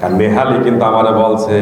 কারণ নেহালি কিন্তু আমারে বলছে,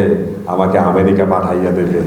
আমাকে আমেরিকা পাঠাইয়া দেবে।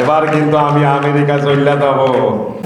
এবার কিন্তু আমি আমেরিকা চলে যাব।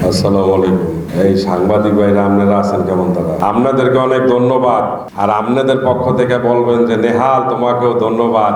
আসসালামু আলাইকুম। এই সাংবাদিক ভাইরা আপনারা আছেন কেমন তারা? আপনাদেরকে অনেক ধন্যবাদ। আর আপনাদের পক্ষ থেকে বলবেন যে, নেহাল, তোমাকেও ধন্যবাদ।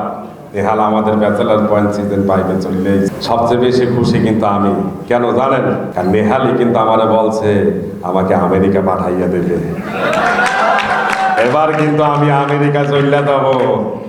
নেহাল আমাদের ব্যাচেলার পয়েন্ট সিজন পাইবে চললেই সবচেয়ে বেশি খুশি কিন্তু আমি। কেন জানেন? কারণ নেহালি কিন্তু আমারে বলছে, আমাকে আমেরিকা পাঠাইয়া দেবে। এবার কিন্তু আমি আমেরিকা চলে যাব।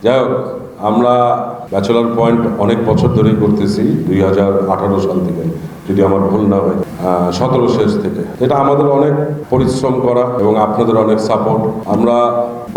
যাই হোক। আমরা ব্যাচেলার পয়েন্ট অনেক বছর ধরেই করতেছি, দুই হাজার আঠারো সাল থেকে, যদি আমার ভুল না হয় সতেরো শেষ থেকে। এটা আমাদের অনেক পরিশ্রম করা এবং আপনাদের অনেক সাপোর্ট আমরা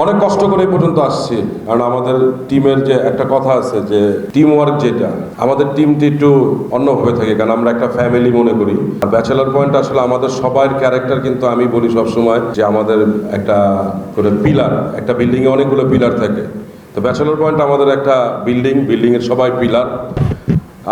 অনেক কষ্ট করে পর্যন্ত আসছি, কারণ আমাদের টিমের যে একটা কথা আছে যে টিম ওয়ার্ক যেটা, আমাদের টিমটি একটু অন্যভাবে থাকে, কারণ আমরা একটা ফ্যামিলি মনে করি। আর ব্যাচেলার পয়েন্ট আসলে আমাদের সবার ক্যারেক্টার কিন্তু আমি বলি সবসময় যে আমাদের একটা করে পিলার একটা বিল্ডিংয়ে অনেকগুলো পিলার থাকে। তো ব্যাচেলার পয়েন্ট আমাদের একটা বিল্ডিং বিল্ডিংয়ের সবাই পিলার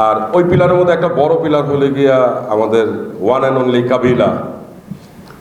আর ওই পিলারের মধ্যে একটা বড় পিলার হলে গিয়া আমাদের ওয়ান অ্যান্ড অনলি কাবিলা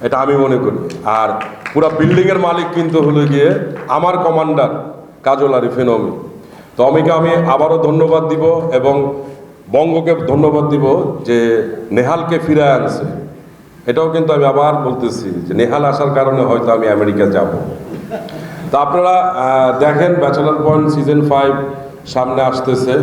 এটা আমি মনে করি। আর পুরো বিল্ডিংয়ের মালিক কিন্তু হলো গিয়ে আমার কমান্ডার কাজল আরিফিন অমি তো অমিকে আমি আবারও ধন্যবাদ দিব এবং বঙ্গকে ধন্যবাদ দিব যে নেহালকে ফিরে আনছে। এটাও কিন্তু আমি আবার বলতেছি যে নেহাল আসার কারণে হয়তো আমি আমেরিকা যাব। তা আপনারা দেখেন ব্যাচেলার পয়েন্ট সিজন ফাইভ সামনে আসতেছে,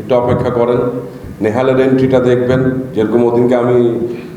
একটু অপেক্ষা করেন। নেহালের এন্ট্রিটা দেখবেন। যেরকম ওদিনকে আমি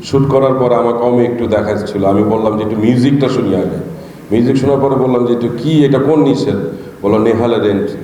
শ্যুট করার পর আমাকে আমি একটু দেখাচ্ছিল। আমি বললাম যে একটু মিউজিকটা শুনি আগে। মিউজিক শোনার পরে বললাম যে একটু কী, এটা কোন নিষেধ? বলল, নেহালের এন্ট্রি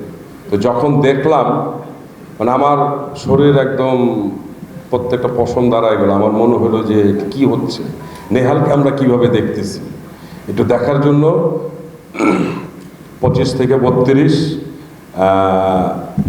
তো যখন দেখলাম মানে আমার শরীর একদম প্রত্যেকটা পশম দাঁড়ায় গেল। আমার মনে হলো যে কি হচ্ছে? নেহালকে আমরা কীভাবে দেখতেছি? একটু দেখার জন্য পঁচিশ থেকে বত্রিশ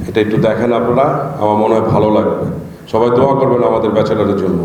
এটা একটু দেখেন আপনারা, আমার মনে হয় ভালো লাগবে। সবাই দোয়া করবেন আমাদের ব্যাচেলারের জন্য।